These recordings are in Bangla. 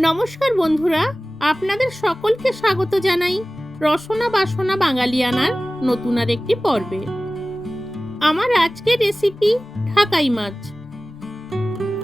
নমস্কার বন্ধুরা, আপনাদের সকলকে স্বাগত জানাই রসনা বাসনা বাঙালিয়ানার নতুন আর একটি পর্বে। আমার আজকের রেসিপি ঢাকাই মাছ।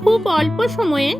খুব অল্প সময়ে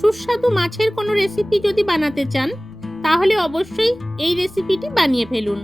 সুস্বাদু মাছের কোনো রেসিপি যদি বানাতে চান, তাহলে অবশ্যই এই রেসিপিটি বানিয়ে ফেলুন।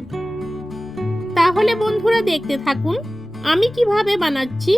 তাহলে বন্ধুরা দেখতে থাকুন, আমি কীভাবে বানাচ্ছি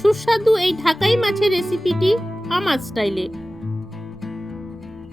সুস্বাদু এই ঢাকাই মাছের রেসিপিটি আমার স্টাইলে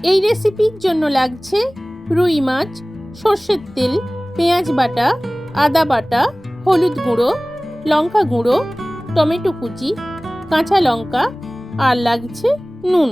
এই রেসিপির জন্য লাগছে রুই মাছ, সর্ষের তেল, পেঁয়াজ বাটা, আদা বাটা, হলুদ গুঁড়ো, লঙ্কা গুঁড়ো, টমেটো কুচি, কাঁচা লঙ্কা আর লাগছে নুন।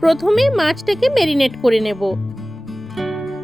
প্রথমে মাছটাকে ম্যারিনেট করে নেব।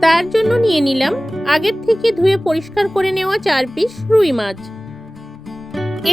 তার জন্য নিয়ে নিলাম আগের থেকে ধুয়ে পরিষ্কার করে নেওয়া চার পিস রুই মাছ।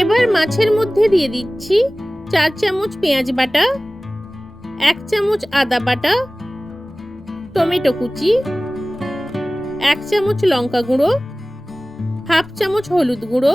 এবার মাছের মধ্যে দিয়ে দিচ্ছি চার চামচ পেঁয়াজ বাটা এক চামচ আদা বাটা, টমেটো কুচি, এক চামচ লঙ্কা গুঁড়ো, হাফ চামচ হলুদ গুঁড়ো,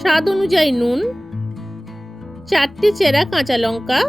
স্বাদ অনুযায়ী নুন, চারটে চেরা কাঁচা লঙ্কা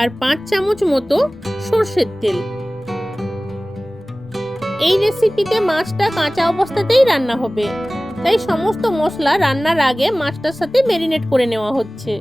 আর পাঁচ চামচ মতো সর্ষের তেল। এই রেসিপিতে মাছটা কাঁচা অবস্থাতেই রান্না হবে, তাই সমস্ত মশলা রান্নার আগে মাছটার সাথে ম্যারিনেট করে নেওয়া হচ্ছে।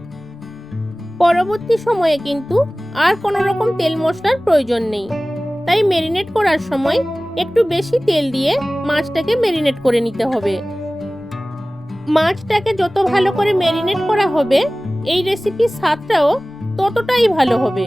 পরবর্তী সময়ে কিন্তু আর কোনো রকম তেল মশলার প্রয়োজন নেই। তাই ম্যারিনেট করার সময় একটু বেশি তেল দিয়ে মাছটাকে ম্যারিনেট করে নিতে হবে। মাছটাকে যত ভালো করে ম্যারিনেট করা হবে, এই রেসিপির স্বাদটাও ততটাই ভালো হবে।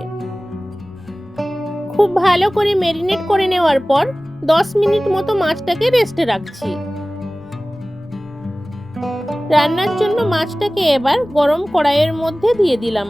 খুব ভালো করে ম্যারিনেট করে নেওয়ার পর দশ মিনিট মতো মাছটাকে রেস্টে রাখছি। রান্নার জন্য মাছটাকে এবার গরম কড়াইয়ের মধ্যে দিয়ে দিলাম।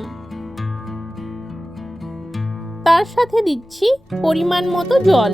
তার সাথে দিচ্ছি পরিমাণ মতো জল।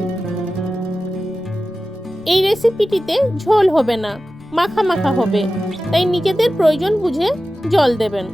এই রেসিপিটিতে ঝোল হবে না, মাখা মাখা হবে, তাই নিজেদের প্রয়োজন বুঝে জল দেবেন।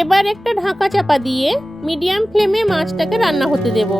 এবার একটা ঢাকা চাপা দিয়ে মিডিয়াম ফ্লেমে মাছটাকে রান্না হতে দেব।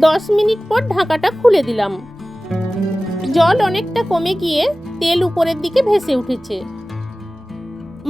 দশ মিনিট পর ঢাকাটা খুলে দিলাম। জল অনেকটা কমে গিয়ে তেল উপরের দিকে ভেসে উঠেছে।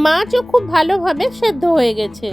মাছও খুব ভালোভাবে সেদ্ধ হয়ে গেছে।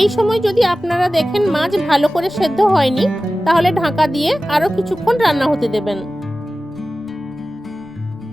এই সময় যদি আপনারা দেখেন মাছ ভালো করে সেদ্ধ হয়নি, তাহলে ঢাকা দিয়ে আরও কিছুক্ষণ রান্না হতে দেবেন।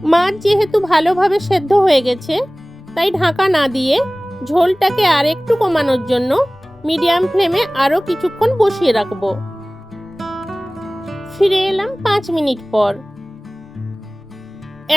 মাছ যেহেতু ভালোভাবে সেদ্ধ হয়ে গেছে, তাই ঢাকা না দিয়ে ঝোলটাকে আর একটু কমানোর জন্য মিডিয়াম ফ্লেমে আরও কিছুক্ষণ বসিয়ে রাখব। ফিরে এলাম পাঁচ মিনিট পর।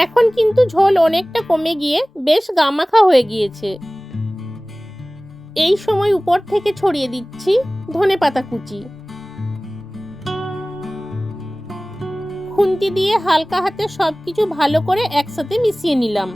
এখন কিন্তু ঝোল অনেকটা কমে গিয়ে বেশ গামাখা হয়ে গিয়েছে। এই সময় উপর থেকে ছড়িয়ে দিচ্ছি ধনে পাতা কুচি। খুন্তি দিয়ে হালকা হাতে সবকিছু ভালো করে একসাথে মিশিয়ে নিলাম।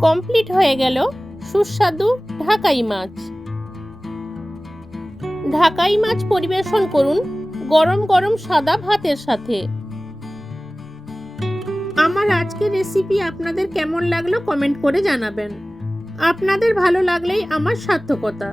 কমপ্লিট হয়ে গেল সুস্বাদু ঢাকাই মাছ। ঢাকাই মাছ পরিবেশন করুন গরম গরম সাদা ভাতের সাথে। আমার আজকের রেসিপি আপনাদের কেমন লাগল কমেন্ট করে জানাবেন। আপনাদের ভালো লাগলেই আমার সার্থকতা।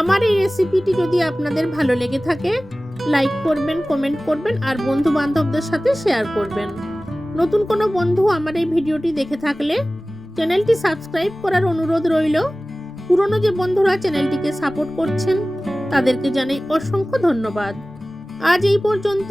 আমার এই রেসিপিটি যদি আপনাদের ভালো লেগে থাকে লাইক করবেন কমেন্ট করবেন আর বন্ধু বান্ধবদের সাথে শেয়ার করবেন। নতুন কোনো বন্ধু আমার এই ভিডিওটি দেখে থাকলে চ্যানেলটি সাবস্ক্রাইব করার অনুরোধ রইল। পুরনো যে বন্ধুরা চ্যানেলটিকে সাপোর্ট করছেন তাদেরকে জানাই অসংখ্য ধন্যবাদ। আজ এই পর্যন্ত।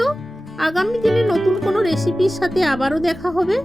আগামী দিনে নতুন কোনো রেসিপির সাথে আবারও দেখা হবে।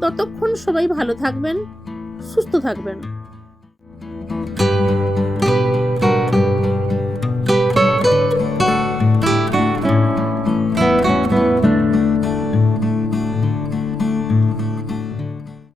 ততক্ষণ সবাই ভালো থাকবেন, সুস্থ থাকবেন।